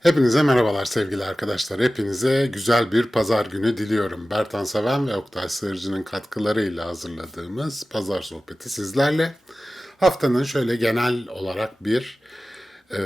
Hepinize merhabalar sevgili arkadaşlar. Hepinize güzel bir pazar günü diliyorum. Bertan Seven ve Oktay Sığırcı'nın katkılarıyla hazırladığımız pazar sohbeti sizlerle. Haftanın şöyle genel olarak bir e,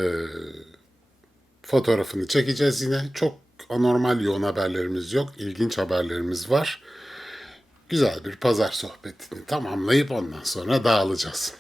fotoğrafını çekeceğiz yine. Çok anormal yoğun haberlerimiz yok. İlginç haberlerimiz var. Güzel bir pazar sohbetini tamamlayıp ondan sonra dağılacağız.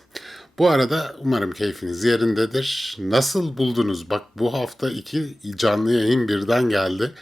Bu arada umarım keyfiniz yerindedir. Nasıl buldunuz? Bak bu hafta iki canlı yayın birden geldi.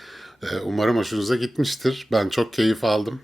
Ee, Umarım hoşunuza gitmiştir. Ben çok keyif aldım.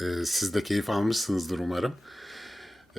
Ee, Siz de keyif almışsınızdır umarım.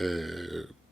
Ee,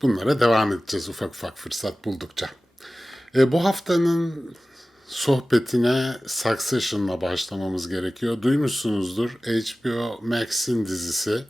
Bunlara devam edeceğiz ufak ufak fırsat buldukça. Bu haftanın sohbetine Succession'la başlamamız gerekiyor. Duymuşsunuzdur HBO Max'in dizisi.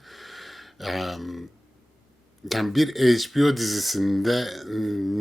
Yani bir HBO dizisinde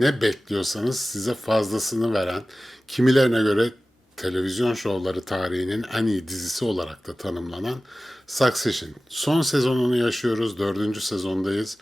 ne bekliyorsanız size fazlasını veren, kimilerine göre televizyon şovları tarihinin en iyi dizisi olarak da tanımlanan Succession. Son sezonunu yaşıyoruz, dördüncü sezondayız.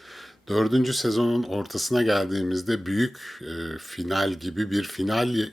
Dördüncü sezonun ortasına geldiğimizde büyük e, final gibi bir final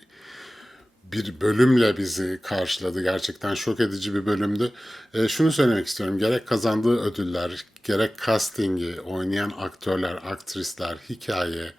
bir bölümle bizi karşıladı. Gerçekten şok edici bir bölümdü. E, şunu söylemek istiyorum. Gerek kazandığı ödüller, gerek castingi, oynayan aktörler, aktrisler, hikaye,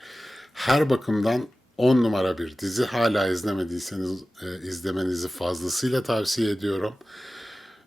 her bakımdan 10 numara bir dizi. Hala izlemediyseniz e, izlemenizi fazlasıyla tavsiye ediyorum.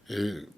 E,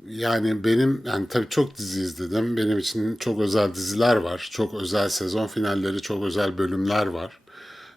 yani benim yani tabii çok dizi izledim. Benim için çok özel diziler var. Çok özel sezon finalleri, çok özel bölümler var.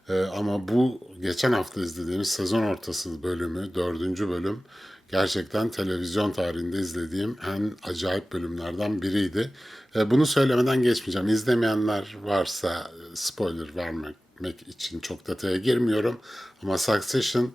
Ee, ama bu geçen hafta izlediğimiz sezon ortası bölümü, dördüncü bölüm gerçekten televizyon tarihinde izlediğim en acayip bölümlerden biriydi. Ee, bunu söylemeden geçmeyeceğim. İzlemeyenler varsa e, spoiler vermek için çok detaya girmiyorum. Ama Succession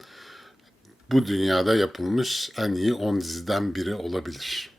bu dünyada yapılmış en iyi 10 diziden biri olabilir.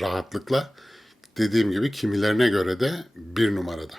Rahatlıkla dediğim gibi kimilerine göre de bir numarada.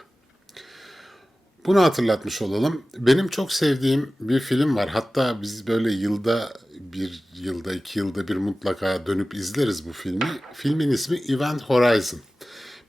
Bunu hatırlatmış olalım. Benim çok sevdiğim bir film var. Hatta biz böyle yılda bir yılda iki yılda bir mutlaka dönüp izleriz bu filmi. Filmin ismi Event Horizon.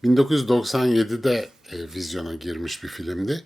1997'de e, vizyona girmiş bir filmdi.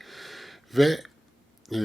Ve e,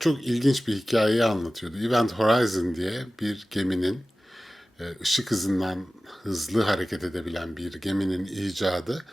çok ilginç bir hikayeyi anlatıyordu. Event Horizon diye bir geminin e, ışık hızından hızlı hareket edebilen bir geminin icadı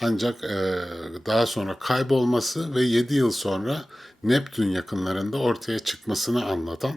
ancak e, daha sonra kaybolması ve 7 yıl sonra Neptün yakınlarında ortaya çıkmasını anlatan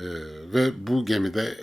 e, ve bu gemide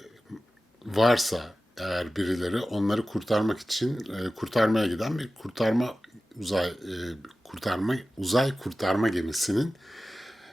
varsa eğer birileri onları kurtarmak için e, kurtarmaya giden bir kurtarma uzay e, kurtarma uzay kurtarma gemisinin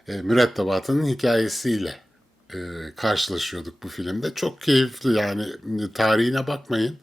e, mürettebatının hikayesiyle e, karşılaşıyorduk bu filmde. Çok keyifli yani tarihine bakmayın.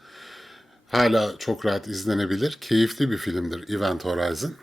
Hala çok rahat izlenebilir. Keyifli bir filmdir Event Horizon.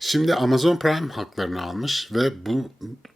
Şimdi Amazon Prime haklarını almış ve bu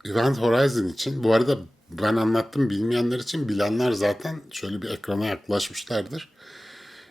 Event Horizon için bu arada ben anlattım bilmeyenler için bilenler zaten şöyle bir ekrana yaklaşmışlardır.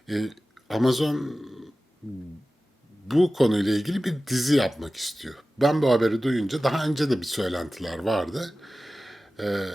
Ee, Amazon bu konuyla ilgili bir dizi yapmak istiyor. Ben bu haberi duyunca daha önce de bir söylentiler vardı. Ee,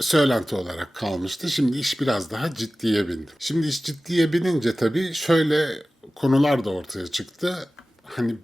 söylenti olarak kalmıştı. Şimdi iş biraz daha ciddiye bindi. Şimdi iş ciddiye binince tabii şöyle konular da ortaya çıktı. Hani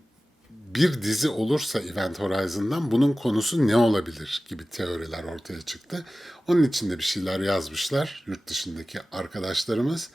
bir dizi olursa Event Horizon'dan bunun konusu ne olabilir gibi teoriler ortaya çıktı. Onun için de bir şeyler yazmışlar yurt dışındaki arkadaşlarımız.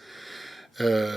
Ee,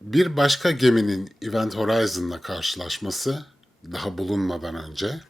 bir başka geminin Event Horizon'la karşılaşması daha bulunmadan önce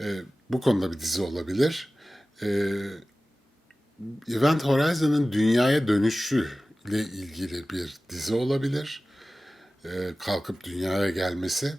ee, bu konuda bir dizi olabilir. Ee, Event Horizon'ın dünyaya dönüşü ile ilgili bir dizi olabilir. Ee, kalkıp dünyaya gelmesi.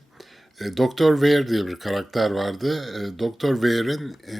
Ee, Doktor Weir diye bir karakter vardı. Ee, Doktor Weir'in e,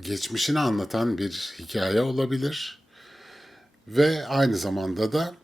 geçmişini anlatan bir hikaye olabilir. Ve aynı zamanda da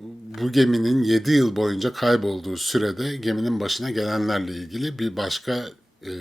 bu geminin 7 yıl boyunca kaybolduğu sürede geminin başına gelenlerle ilgili bir başka e,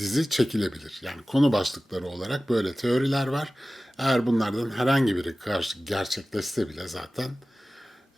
dizi çekilebilir. Yani konu başlıkları olarak böyle teoriler var. Eğer bunlardan herhangi biri karşı gerçekleşse bile zaten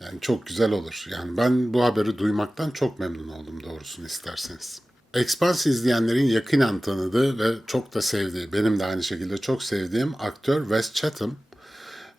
yani çok güzel olur. Yani ben bu haberi duymaktan çok memnun oldum doğrusunu isterseniz. Expanse izleyenlerin yakinen tanıdığı ve çok da sevdiği, benim de aynı şekilde çok sevdiğim aktör Wes Chatham.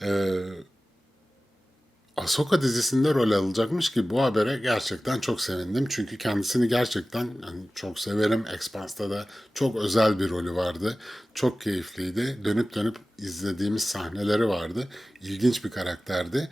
Ee, Ahsoka dizisinde rol alacakmış ki bu habere gerçekten çok sevindim. Çünkü kendisini gerçekten hani çok severim. Expanse'da da çok özel bir rolü vardı. Çok keyifliydi. Dönüp dönüp izlediğimiz sahneleri vardı. İlginç bir karakterdi.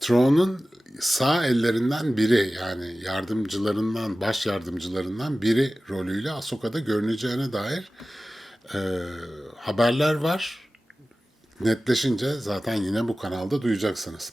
Thrawn'un sağ ellerinden biri yani yardımcılarından, baş yardımcılarından biri rolüyle Ahsoka'da görüneceğine dair e, haberler var netleşince zaten yine bu kanalda duyacaksınız.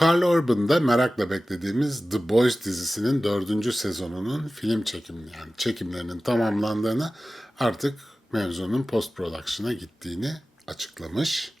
Carl Urban'da merakla beklediğimiz The Boys dizisinin dördüncü sezonunun film çekimi yani çekimlerinin tamamlandığını artık mevzunun post production'a gittiğini açıklamış.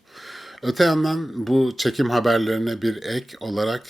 Öte yandan bu çekim haberlerine bir ek olarak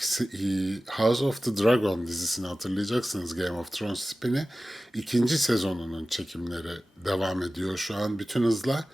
House of the Dragon dizisini hatırlayacaksınız Game of Thrones spini. ikinci sezonunun çekimleri devam ediyor şu an bütün hızla.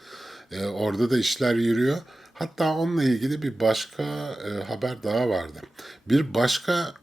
Ee, orada da işler yürüyor. Hatta onunla ilgili bir başka e, haber daha vardı. Bir başka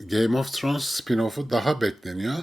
Game of Thrones spin-off'u daha bekleniyor.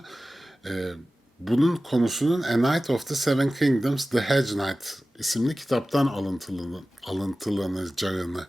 Ee, bunun konusunun A Night of the Seven Kingdoms The Hedge Knight isimli kitaptan alıntılan, alıntılanacağını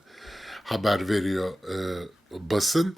haber veriyor e, basın.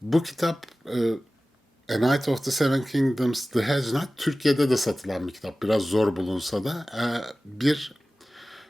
Bu kitap e, A Night of the Seven Kingdoms The Hedge Knight Türkiye'de de satılan bir kitap. Biraz zor bulunsa da e, bir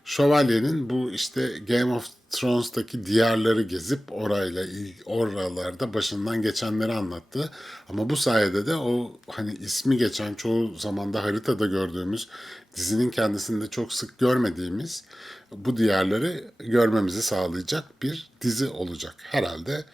şövalyenin bu işte Game of Thrones'taki diyarları gezip orayla oralarda başından geçenleri anlattı. Ama bu sayede de o hani ismi geçen çoğu zamanda haritada gördüğümüz dizinin kendisinde çok sık görmediğimiz bu diyarları görmemizi sağlayacak bir dizi olacak. Herhalde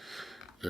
e,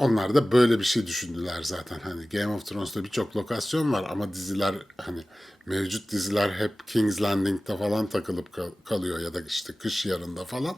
onlar da böyle bir şey düşündüler zaten. Hani Game of Thrones'ta birçok lokasyon var ama diziler hani mevcut diziler hep King's Landing'de falan takılıp kal- kalıyor ya da işte kış yarında falan.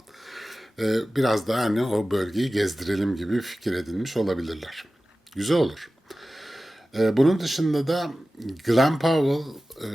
Ee, biraz daha hani o bölgeyi gezdirelim gibi fikir edinmiş olabilirler. Güzel olur. Ee, bunun dışında da Glenn Powell e,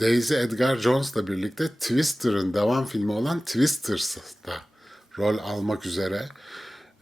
Daisy Edgar Jones'la birlikte Twister'ın devam filmi olan Twisters'da rol almak üzere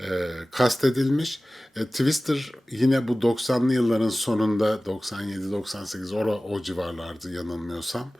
e, kastedilmiş. E, Twister yine bu 90'lı yılların sonunda 97-98 o, o civarlardı yanılmıyorsam.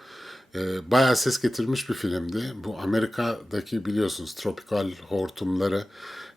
E, bayağı ses getirmiş bir filmdi. Bu Amerika'daki biliyorsunuz tropikal hortumları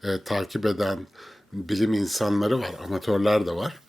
e, takip eden bilim insanları var, amatörler de var.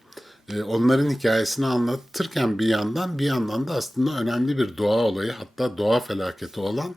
E, onların hikayesini anlatırken bir yandan bir yandan da aslında önemli bir doğa olayı hatta doğa felaketi olan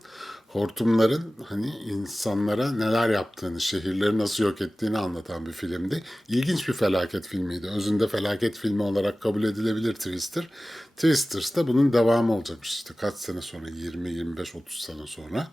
hortumların hani insanlara neler yaptığını, şehirleri nasıl yok ettiğini anlatan bir filmdi. İlginç bir felaket filmiydi. Özünde felaket filmi olarak kabul edilebilir Twister. Twisters da bunun devamı olacakmış işte kaç sene sonra 20, 25, 30 sene sonra.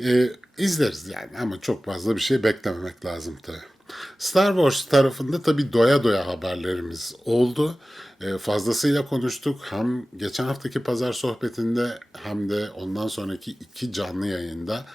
Ee, izleriz yani ama çok fazla bir şey beklememek lazım tabii. Star Wars tarafında tabii doya doya haberlerimiz oldu. Ee, fazlasıyla konuştuk. Hem geçen haftaki pazar sohbetinde hem de ondan sonraki iki canlı yayında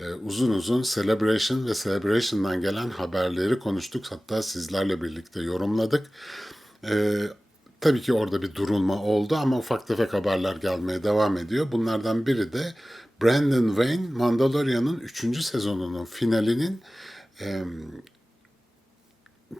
e, uzun uzun Celebration ve Celebration'dan gelen haberleri konuştuk. Hatta sizlerle birlikte yorumladık. Ee, tabii ki orada bir durulma oldu ama ufak tefek haberler gelmeye devam ediyor. Bunlardan biri de Brandon Wayne Mandalorian'ın 3. sezonunun finalinin e,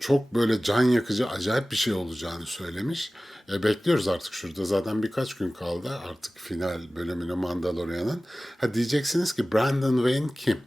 çok böyle can yakıcı acayip bir şey olacağını söylemiş. E, bekliyoruz artık şurada zaten birkaç gün kaldı artık final bölümünü Mandalorian'ın. Ha diyeceksiniz ki Brandon Wayne kim?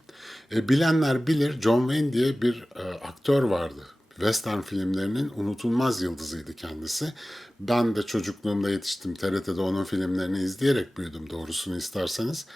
E, bilenler bilir John Wayne diye bir e, aktör vardı. Western filmlerinin unutulmaz yıldızıydı kendisi. Ben de çocukluğumda yetiştim. TRT'de onun filmlerini izleyerek büyüdüm doğrusunu isterseniz.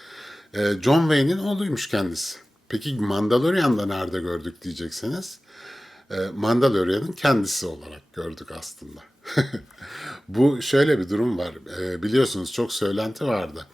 E, John Wayne'in oğluymuş kendisi. Peki Mandalorian'da nerede gördük diyeceksiniz. E, Mandalorian'ın kendisi olarak gördük aslında. Bu şöyle bir durum var. E, biliyorsunuz çok söylenti vardı.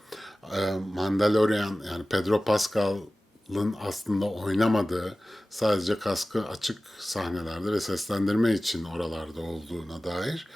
E, Mandalorian yani Pedro Pascal'ın aslında oynamadığı sadece kaskı açık sahnelerde ve seslendirme için oralarda olduğuna dair.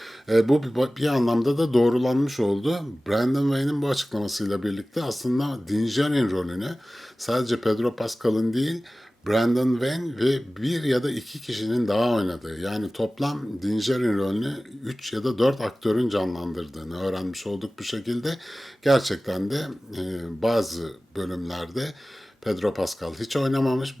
Bu bir anlamda da doğrulanmış oldu. Brandon Wayne'in bu açıklamasıyla birlikte aslında Din Djarin rolünü sadece Pedro Pascal'ın değil Brandon Wayne ve bir ya da iki kişinin daha oynadığı yani toplam Dinger'in rolünü 3 ya da 4 aktörün canlandırdığını öğrenmiş olduk bu şekilde. Gerçekten de e, bazı bölümlerde Pedro Pascal hiç oynamamış,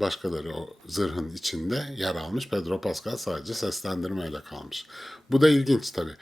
başkaları o zırhın içinde yer almış. Pedro Pascal sadece seslendirmeyle kalmış. Bu da ilginç tabii.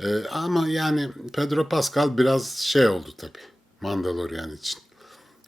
E, ama yani Pedro Pascal biraz şey oldu tabii Mandalorian için.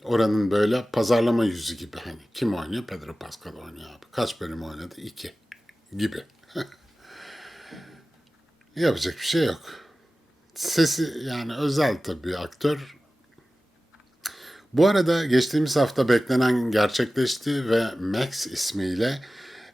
Oranın böyle pazarlama yüzü gibi hani kim oynuyor? Pedro Pascal oynuyor abi. Kaç bölüm oynadı? İki gibi. Yapacak bir şey yok. Sesi yani özel tabii aktör. Bu arada geçtiğimiz hafta beklenen gerçekleşti ve Max ismiyle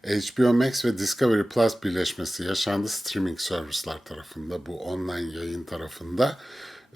HBO Max ve Discovery Plus birleşmesi yaşandı streaming servisler tarafında, bu online yayın tarafında.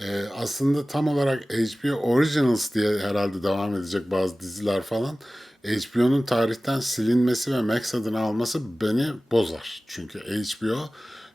Ee, aslında tam olarak HBO Originals diye herhalde devam edecek bazı diziler falan HBO'nun tarihten silinmesi ve Max adını alması beni bozar. Çünkü HBO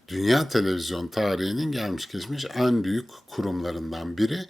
dünya televizyon tarihinin gelmiş geçmiş en büyük kurumlarından biri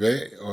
ve e,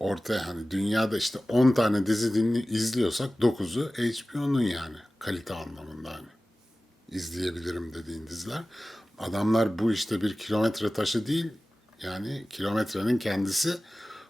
ortaya hani dünyada işte 10 tane dizi dinli izliyorsak 9'u HBO'nun yani kalite anlamında hani izleyebilirim dediğin diziler. Adamlar bu işte bir kilometre taşı değil yani kilometrenin kendisi.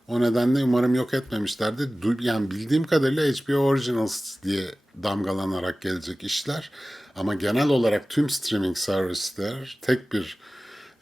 O nedenle umarım yok etmemişlerdi. Yani bildiğim kadarıyla HBO Originals diye damgalanarak gelecek işler. Ama genel olarak tüm streaming servisler tek bir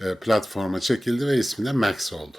e, platforma çekildi ve ismi de Max oldu.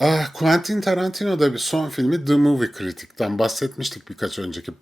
Ah, Quentin Tarantino'da bir son filmi The Movie Critic'ten bahsetmiştik birkaç önceki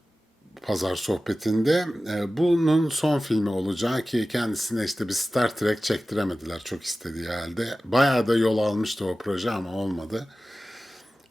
pazar sohbetinde. E, bunun son filmi olacağı ki kendisine işte bir Star Trek çektiremediler çok istediği halde. Bayağı da yol almıştı o proje ama olmadı.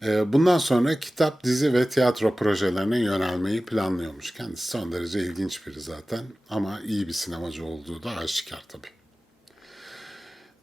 E, bundan sonra kitap, dizi ve tiyatro projelerine yönelmeyi planlıyormuş. Kendisi son derece ilginç biri zaten ama iyi bir sinemacı olduğu da aşikar tabii.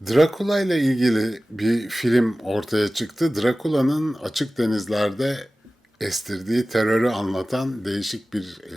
Dracula ile ilgili bir film ortaya çıktı. Dracula'nın açık denizlerde estirdiği terörü anlatan değişik bir e,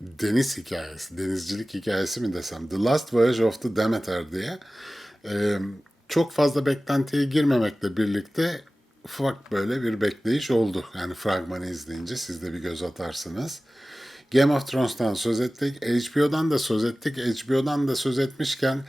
deniz hikayesi, denizcilik hikayesi mi desem, The Last Voyage of the Demeter diye. E, çok fazla beklentiye girmemekle birlikte ufak böyle bir bekleyiş oldu. Yani fragmanı izleyince siz de bir göz atarsınız. Game of Thrones'tan söz ettik. HBO'dan da söz ettik. HBO'dan da söz etmişken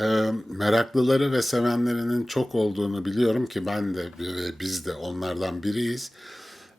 e, meraklıları ve sevenlerinin çok olduğunu biliyorum ki ben de ve biz de onlardan biriyiz.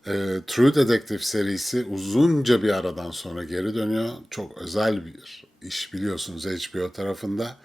E, True Detective serisi uzunca bir aradan sonra geri dönüyor. Çok özel bir iş biliyorsunuz HBO tarafında.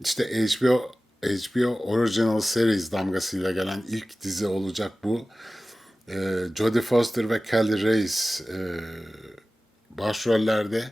İşte HBO HBO Original Series damgasıyla gelen ilk dizi olacak bu. E, Jodie Foster ve Kelly Reis e, başrollerde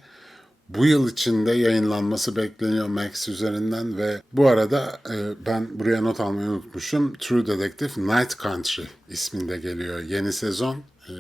bu yıl içinde yayınlanması bekleniyor Max üzerinden ve bu arada e, ben buraya not almayı unutmuşum. True Detective Night Country isminde geliyor yeni sezon. E,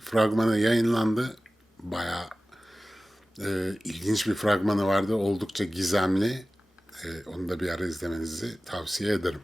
fragmanı yayınlandı. Bayağı e, ilginç bir fragmanı vardı. Oldukça gizemli. E, onu da bir ara izlemenizi tavsiye ederim.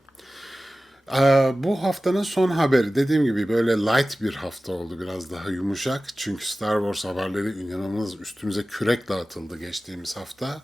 Ee, bu haftanın son haberi dediğim gibi böyle light bir hafta oldu biraz daha yumuşak. Çünkü Star Wars haberleri inanılmaz üstümüze kürek dağıtıldı geçtiğimiz hafta.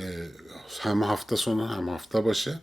Ee, hem hafta sonu hem hafta başı.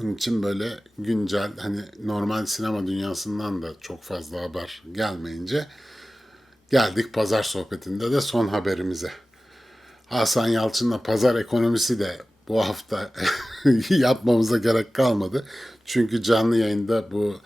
Onun için böyle güncel hani normal sinema dünyasından da çok fazla haber gelmeyince geldik pazar sohbetinde de son haberimize. Hasan Yalçın'la pazar ekonomisi de bu hafta yapmamıza gerek kalmadı. Çünkü canlı yayında bu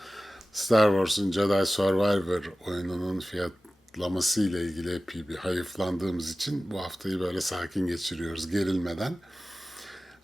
Star Wars'un Jedi Survivor oyununun fiyatlaması ile ilgili epey bir hayıflandığımız için bu haftayı böyle sakin geçiriyoruz gerilmeden.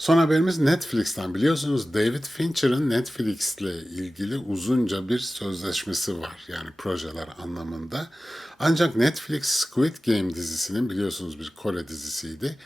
Son haberimiz Netflix'ten. Biliyorsunuz David Fincher'ın Netflix ile ilgili uzunca bir sözleşmesi var. Yani projeler anlamında. Ancak Netflix Squid Game dizisinin biliyorsunuz bir Kore dizisiydi.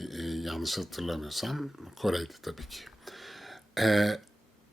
Ee, yanlış hatırlamıyorsam Kore'ydi tabii ki. Ee,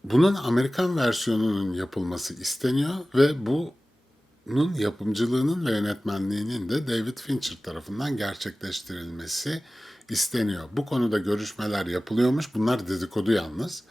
bunun Amerikan versiyonunun yapılması isteniyor ve bunun yapımcılığının ve yönetmenliğinin de David Fincher tarafından gerçekleştirilmesi isteniyor. Bu konuda görüşmeler yapılıyormuş. Bunlar dedikodu yalnız.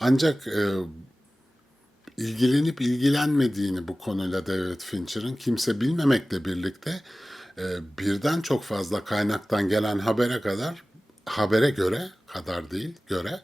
Ancak e, ilgilenip ilgilenmediğini bu konuyla David Fincher'ın kimse bilmemekle birlikte e, birden çok fazla kaynaktan gelen habere kadar habere göre kadar değil göre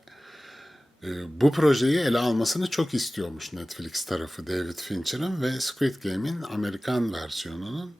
e, bu projeyi ele almasını çok istiyormuş Netflix tarafı David Fincher'ın ve Squid Game'in Amerikan versiyonunun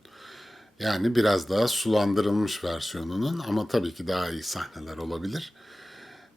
yani biraz daha sulandırılmış versiyonunun ama tabii ki daha iyi sahneler olabilir.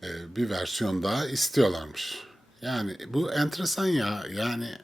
E, bir versiyon daha istiyorlarmış. Yani bu enteresan ya. Yani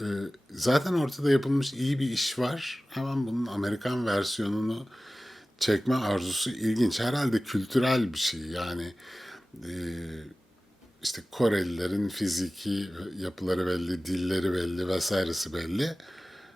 e, zaten ortada yapılmış iyi bir iş var. Hemen bunun Amerikan versiyonunu çekme arzusu ilginç. Herhalde kültürel bir şey. Yani e, işte Korelilerin fiziki yapıları belli, dilleri belli vesairesi belli.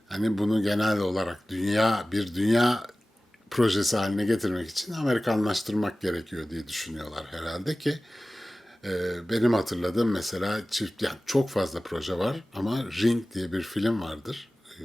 Hani bunu genel olarak dünya bir dünya projesi haline getirmek için Amerikanlaştırmak gerekiyor diye düşünüyorlar herhalde ki benim hatırladığım mesela çift yani çok fazla proje var ama Ring diye bir film vardır. E,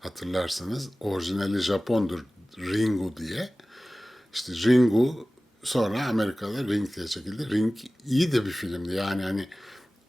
hatırlarsınız. Orijinali Japondur Ringu diye. İşte Ringu sonra Amerika'da Ring diye çekildi. Ring iyi de bir filmdi. Yani hani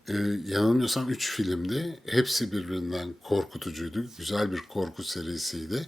e, yanılmıyorsam 3 filmdi. Hepsi birbirinden korkutucuydu. Güzel bir korku serisiydi.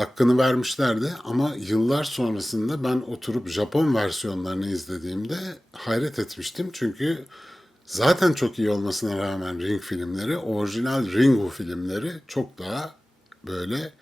Hakkını vermişlerdi ama yıllar sonrasında ben oturup Japon versiyonlarını izlediğimde hayret etmiştim. Çünkü zaten çok iyi olmasına rağmen Ring filmleri, orijinal Ringu filmleri çok daha böyle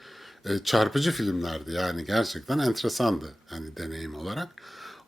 e, çarpıcı filmlerdi. Yani gerçekten enteresandı hani deneyim olarak.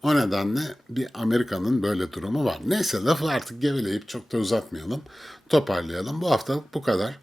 O nedenle bir Amerika'nın böyle durumu var. Neyse lafı artık geveleyip çok da uzatmayalım. Toparlayalım. Bu haftalık bu kadar.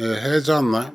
E, heyecanla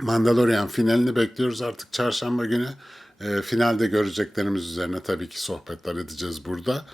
Mandalorian finalini bekliyoruz artık çarşamba günü. E, finalde göreceklerimiz üzerine tabii ki sohbetler edeceğiz burada.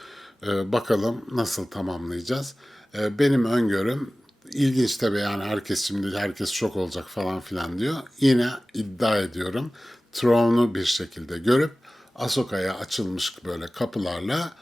E, bakalım nasıl tamamlayacağız. E, benim öngörüm ilginç tabii yani herkes şimdi herkes şok olacak falan filan diyor. Yine iddia ediyorum Thrawn'u bir şekilde görüp Ahsoka'ya açılmış böyle kapılarla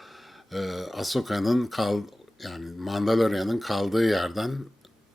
e, Ahsoka'nın kal yani Mandalorian'ın kaldığı yerden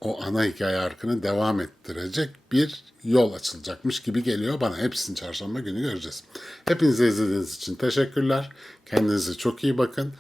o ana hikaye arkını devam ettirecek bir yol açılacakmış gibi geliyor bana. Hepsini çarşamba günü göreceğiz. Hepinize izlediğiniz için teşekkürler. Kendinize çok iyi bakın.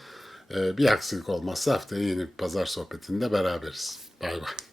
Ee, bir aksilik olmazsa haftaya yeni bir pazar sohbetinde beraberiz. Bay bay.